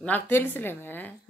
నాకు తెలుసులేమే.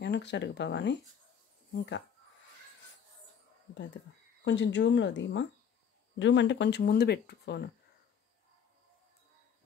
వెనక జరుగు భవాని ఇంకా. కొంచెం జూమ్లో దీమా. జూమ్ అంటే కొంచెం ముందు పెట్టు ఫోన్.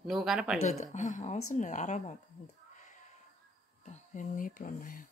నువ్వు కనపడలేదు? అవసరం లేదు. ఉంది అబ్బా, ఎన్ని ఉన్నాయా.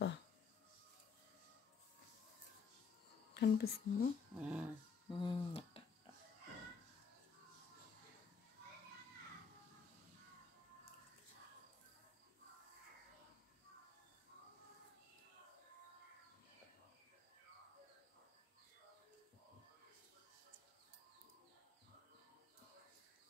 అబ్బా కనిపిస్తుందా ఉమ్. మ్మ్.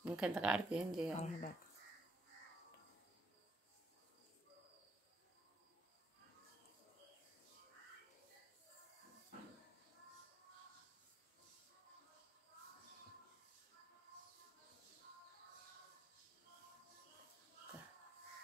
ఇంకెంత కాడికి ఏం చేయాలి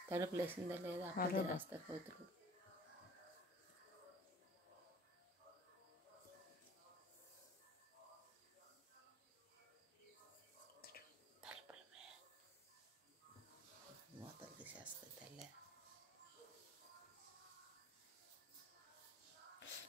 తలుపులు వేసిందా లేదా అప్పుడే రాస్తా కోతులు మూతలు తల్లే.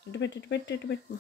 ఇటు పెట్టు ఇటు పెట్టు ఇటు పెట్టు.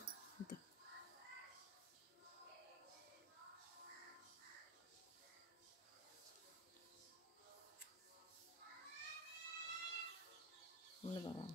ඔන්න බලන්න.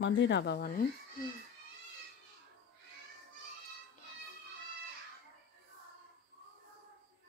මන්දිරා බවනේ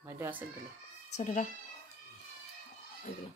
මඩ අසදල සොටට এগুলো